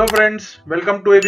Hello friends, welcome to AV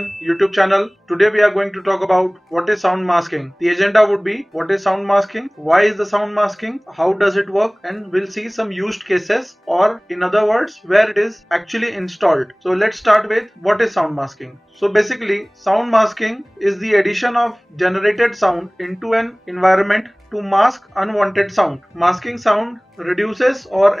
YouTube channel. Today we are going to talk about what is sound masking. The agenda would be what is sound masking, why is the sound masking, how does it work and we'll see some used cases or in other words where it is actually installed. So let's start with what is sound masking. So basically sound masking is the addition of generated sound into an environment to mask unwanted sound. Masking sound reduces or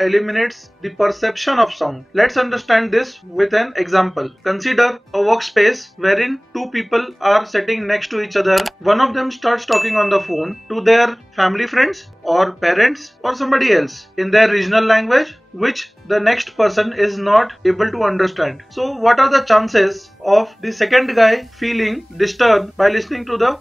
eliminates the perception of sound. Let's understand this with an example. Consider a workspace wherein two people are sitting next to each other. One of them starts talking on the phone to their family friends or parents or somebody else in their regional language which the next person is not able to understand. So what are the chances of the second guy feeling disturbed by listening to the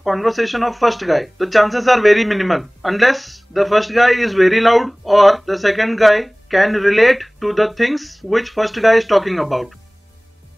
conversation of first guy? The chances are very minimal unless the first guy is very loud or the second guy can relate to the things which first guy is talking about.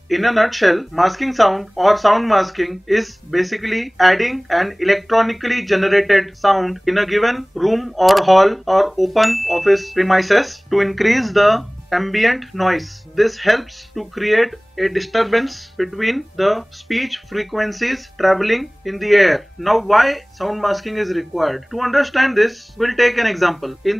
In a nutshell, masking sound or sound masking is basically adding an electronically generated sound in a given room or hall or open office premises to increase the ambient noise. This helps to create a disturbance between the speech frequencies traveling in the air. Now why sound masking is required? To understand this, we'll take an example. In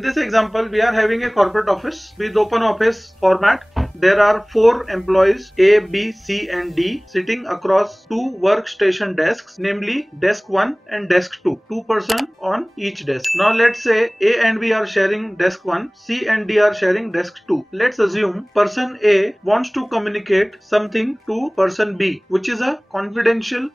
this example, we are having a corporate office with open office format there are four employees A, B, C and D sitting across two workstation desks namely desk 1 and desk 2. Two person on each desk. Now let's say A and B are sharing desk 1, C and D are sharing desk 2. Let's assume person A wants to communicate something to person B which is a confidential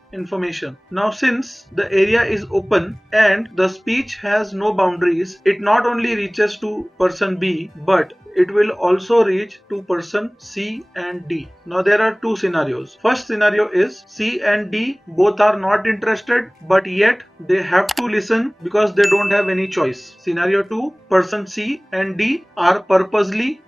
information. Now since the area is open and the speech has no boundaries it not only reaches to person B but it will also reach to person C and D. Now there are two scenarios. First scenario is C and D both are not interested but yet they have to listen because they don't have any choice. Scenario 2 person C and D are purposely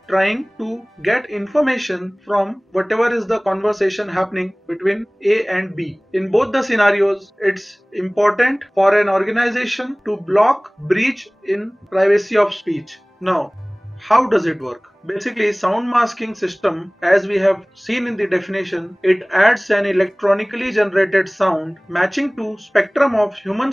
trying to get information from whatever is the conversation happening between A and B. In both the scenarios, it's important for an organization to block breach in privacy of speech. Now, how does it work? Basically, sound masking system, as we have seen in the definition, it adds an electronically generated sound matching to spectrum of human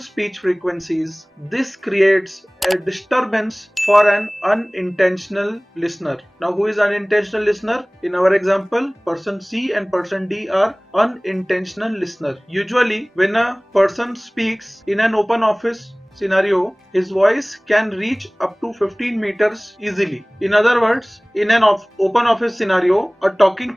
speech frequencies. This creates a disturbance for an unintentional listener. Now, who is an unintentional listener? In our example, person C and person D are unintentional listener. Usually, when a person speaks in an open office scenario, his voice can reach up to 15 meters easily. In other words, in an open office scenario, a talking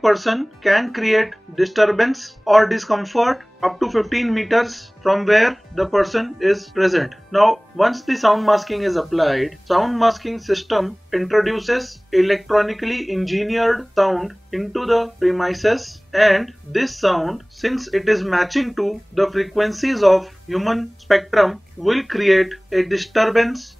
person can create disturbance or discomfort up to 15 meters from where the person is present. Now, once the sound masking is applied, sound masking system introduces electronically engineered sound into the premises and this sound since it is matching to the frequencies of human spectrum will create a disturbance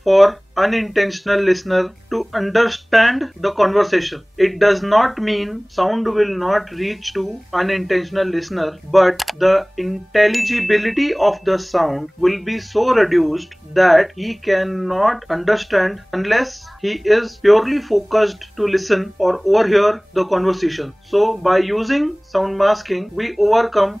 for unintentional listener to understand the conversation. It does not mean sound will not reach to unintentional listener but the intelligibility of the sound will be so reduced that he cannot understand unless he is purely focused to listen or overhear the conversation. So by using sound masking we overcome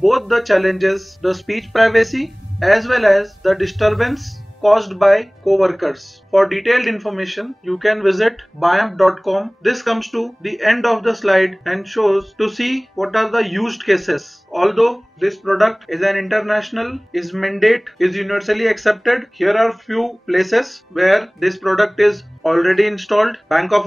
both the challenges the speech privacy as well as the disturbance caused by coworkers. For detailed information, you can visit biamp.com. This comes to the end of the slide and shows to see what are the used cases. Although this product is an international, is mandate, is universally accepted, here are few places where this product is already installed. Bank of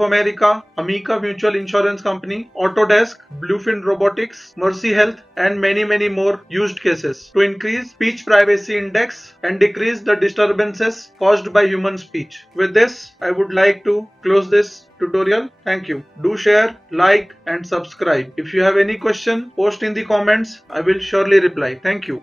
America, Amica Mutual Insurance Company, Autodesk, Bluefin Robotics, Mercy Health and many many more used cases to increase speech privacy index and decrease the disturbances caused by human speech. With this, I would like to close this tutorial. Thank you. Do share, like and subscribe. If you have any question, post in the comments. I will surely reply. Thank you.